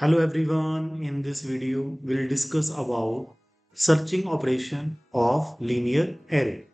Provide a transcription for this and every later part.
Hello everyone, in this video we'll discuss about searching operation of linear array.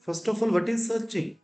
First of all, what is searching?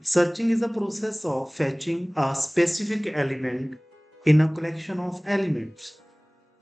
Searching is a process of fetching a specific element in a collection of elements.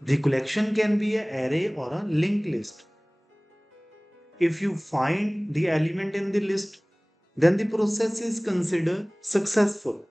The collection can be an array or a linked list. If you find the element in the list, then the process is considered successful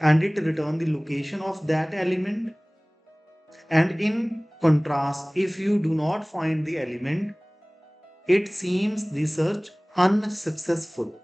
and it return the location of that element. And in contrast if you do not find the element it seems the search unsuccessful.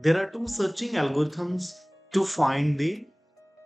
There are two searching algorithms to find the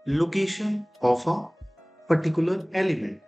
location of a particular element.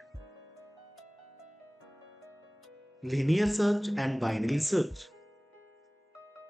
Linear search and binary search.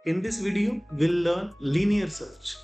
In this video we'll learn linear search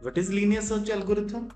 what is linear search algorithm?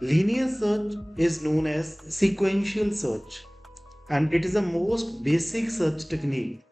Linear search is known as sequential search and it is the most basic search technique.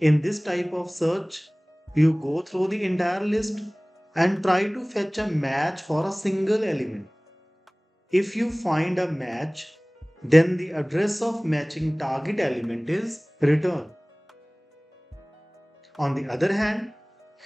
In this type of search, you go through the entire list and try to fetch a match for a single element. If you find a match, then the address of matching target element is returned. On the other hand,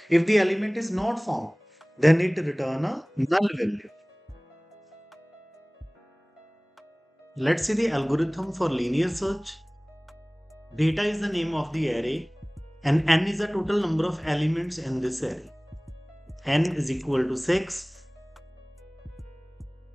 if the element is not found, then it return a null value. Let's see the algorithm for linear search. Data is the name of the array and n is the total number of elements in this array. n is equal to 6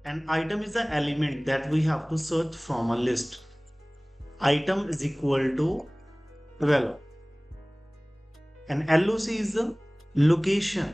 and item is the element that we have to search from a list. Item is equal to 12 and LOC is the location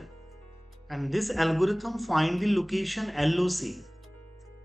and this algorithm find the location LOC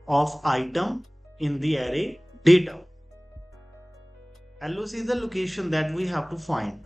of item in the array data. LOC is the location that we have to find.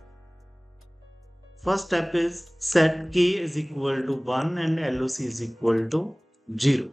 First step is set k is equal to 1 and LOC is equal to 0.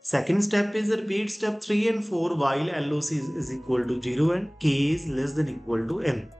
Second step is repeat step 3 and 4 while LOC is, is equal to 0 and k is less than equal to n.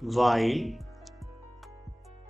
While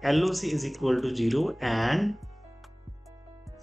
LOC is equal to 0 and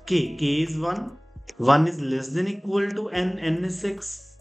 K, K is 1, 1 is less than equal to N, N is 6.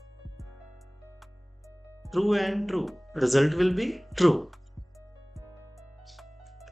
True and true. Result will be true.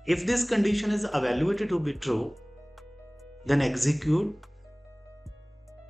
If this condition is evaluated to be true, then execute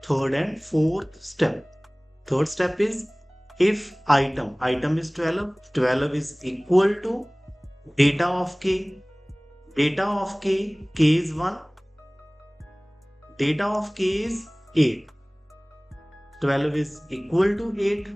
third and fourth step. Third step is if item, item is 12, 12 is equal to data of k, data of k, k is 1, data of k is 8, 12 is equal to 8,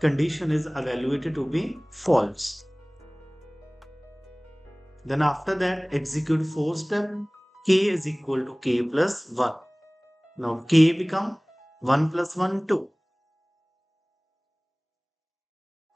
condition is evaluated to be false. Then after that execute 4 step, k is equal to k plus 1. Now k become 1 plus 1 2.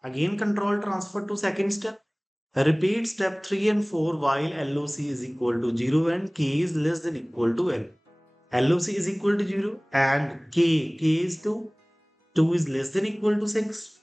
Again control transfer to second step. Repeat step 3 and 4 while LOC is equal to 0 and K is less than equal to L. LOC is equal to 0 and K, K is 2, 2 is less than equal to 6.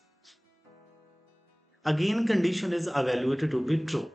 Again condition is evaluated to be true.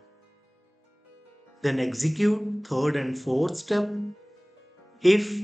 Then execute third and fourth step. If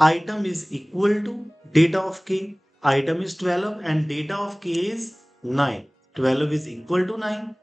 item is equal to data of K, item is 12 and data of K is 9. 12 is equal to 9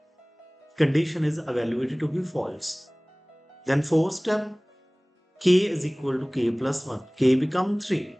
condition is evaluated to be false. Then fourth step, k is equal to k plus 1. k become 3.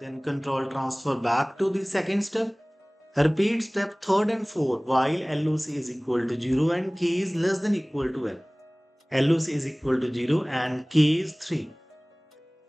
Then control transfer back to the second step. Repeat step third and fourth while LOC is equal to 0 and k is less than equal to L. LOC is equal to 0 and k is 3.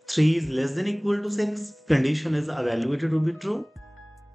3 is less than equal to 6. Condition is evaluated to be true.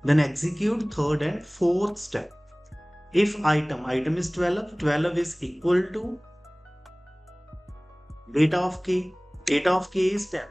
Then execute third and fourth step if item item is 12 12 is equal to data of k data of k is 10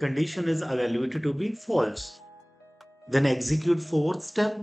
condition is evaluated to be false. Then execute fourth step.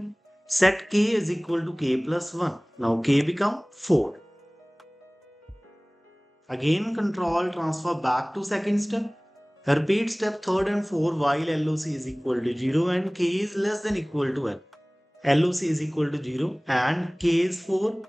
Set k is equal to k plus 1 now k become 4 again control transfer back to second step Repeat step third and four while LOC is equal to 0 and K is less than equal to L. LOC is equal to 0 and K is 4.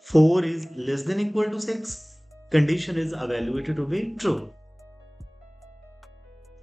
4 is less than equal to 6, condition is evaluated to be true.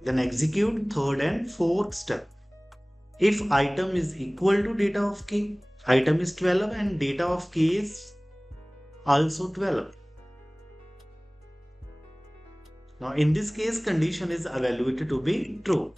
Then execute third and fourth step. If item is equal to data of k, item is 12 and data of k is also 12. Now in this case condition is evaluated to be true.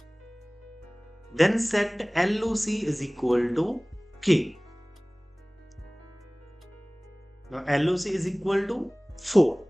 Then set LOC is equal to K. Now LOC is equal to 4.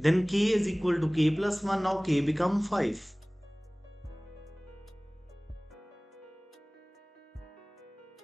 Then K is equal to K plus 1. Now K become 5.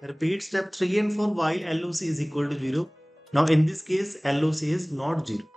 Repeat step 3 and 4 while LOC is equal to 0. Now in this case LOC is not 0.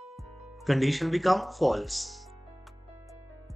Condition become false.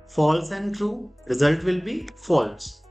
False and true result will be false.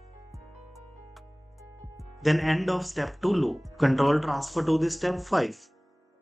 Then end of step 2 loop. Control transfer to the step 5.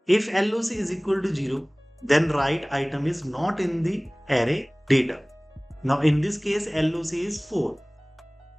If LOC is equal to 0 then right item is not in the array data. Now in this case LOC is 4.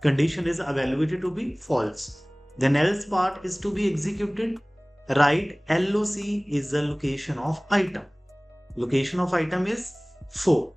Condition is evaluated to be false. Then else part is to be executed. Write LOC is the location of item. Location of item is 4.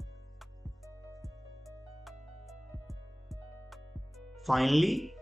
Finally,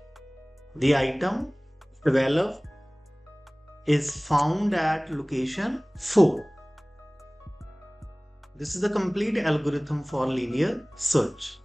the item 12 is found at location 4. This is the complete algorithm for linear search.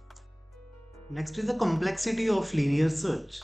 Next is the complexity of linear search.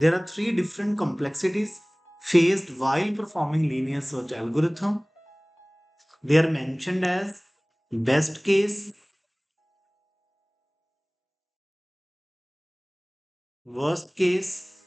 There are three different complexities faced while performing linear search algorithm. They are mentioned as best case, worst case,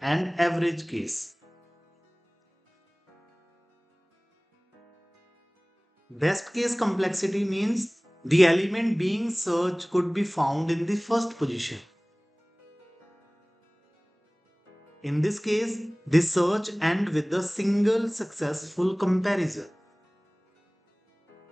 and average case. Best case complexity means the element being searched could be found in the first position. In this case, the search end with a single successful comparison.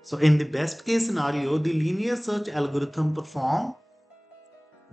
So in the best case scenario, the linear search algorithm perform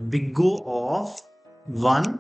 big O of 1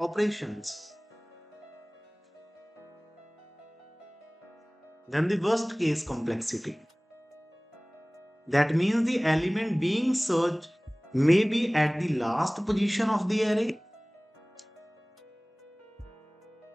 operations. Then the worst case complexity. That means the element being searched may be at the last position of the array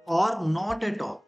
or not at all.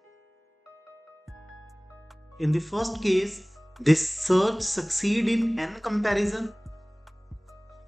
In the first case, this search succeed in n comparison.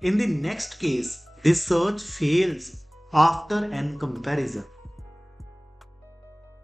In the next case, this search fails after n comparison.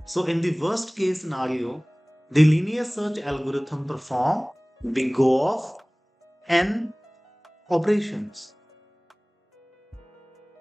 So in the worst case scenario, the linear search algorithm perform big O of n operations.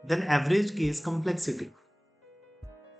Then average case complexity.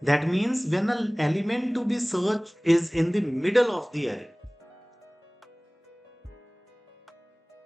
That means when an element to be searched is in the middle of the array.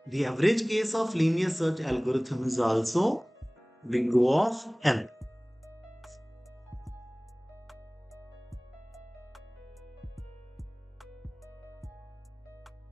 The average case of linear search algorithm is also big O of n.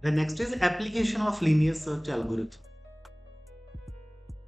The next is application of linear search algorithm.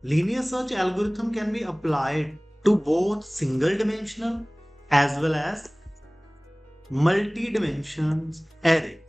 Linear search algorithm can be applied to both single dimensional as well as multi-dimensions array.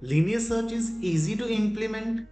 Linear search is easy to implement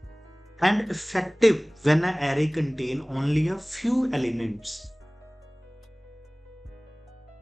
and effective when an array contains only a few elements.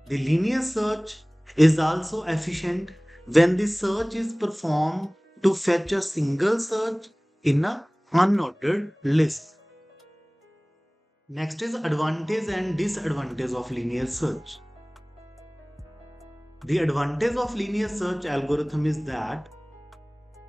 The linear search is also efficient when the search is performed to fetch a single search in a unordered list. Next is advantage and disadvantage of linear search. The advantage of linear search algorithm is that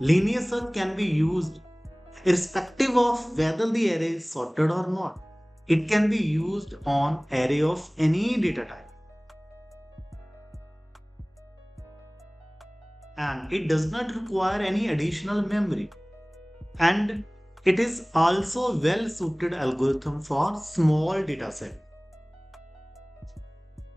linear search can be used irrespective of whether the array is sorted or not. It can be used on array of any data type. And it does not require any additional memory. And it is also well suited algorithm for small dataset.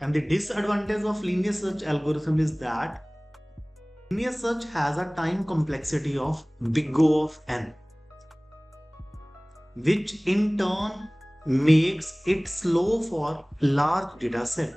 And the disadvantage of linear search algorithm is that linear search has a time complexity of big O of n, which in turn makes it slow for large data set.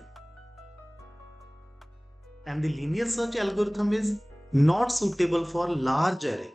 And the linear search algorithm is not suitable for large array.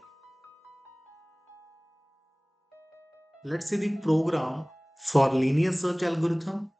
Let's see the program for linear search algorithm.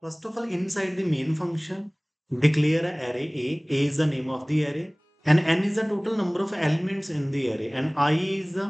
First of all, inside the main function, declare an array A. A is the name of the array and n is the total number of elements in the array and i is the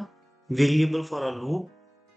variable for a loop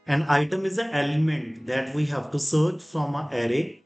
and item is the element that we have to search from an array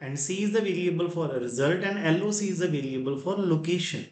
and c is the variable for a result and loc is the variable for location.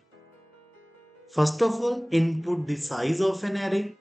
First of all, input the size of an array.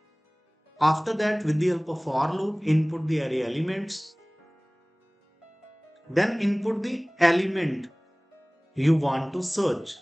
After that, with the help of for loop, input the array elements. Then input the element you want to search.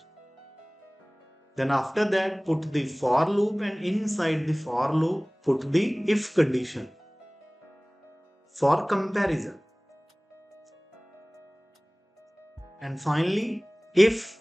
Then after that, put the for loop and inside the for loop, put the if condition for comparison. And finally, if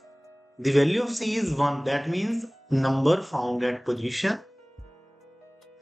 the value of C is 1, that means number found at position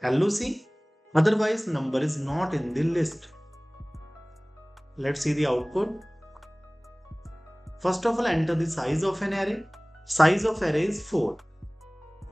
LOC, otherwise number is not in the list. Let's see the output. First of all, enter the size of an array. Size of array is 4.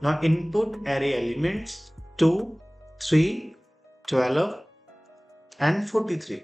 Now input array elements 2, 3, 12 and 43.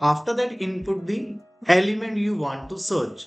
After that input the element you want to search.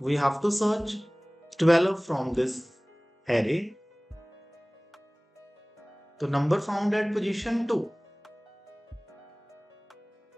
We have to search 12 from this array. The number found at position 2.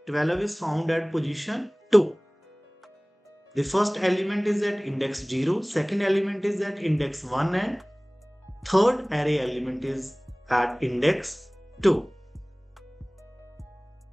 12 is found at position 2. The first element is at index 0, second element is at index 1 and third array element is at index 2.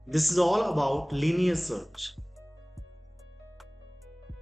This is all about linear search.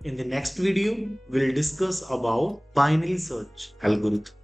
In the next video, we'll discuss about binary search algorithm.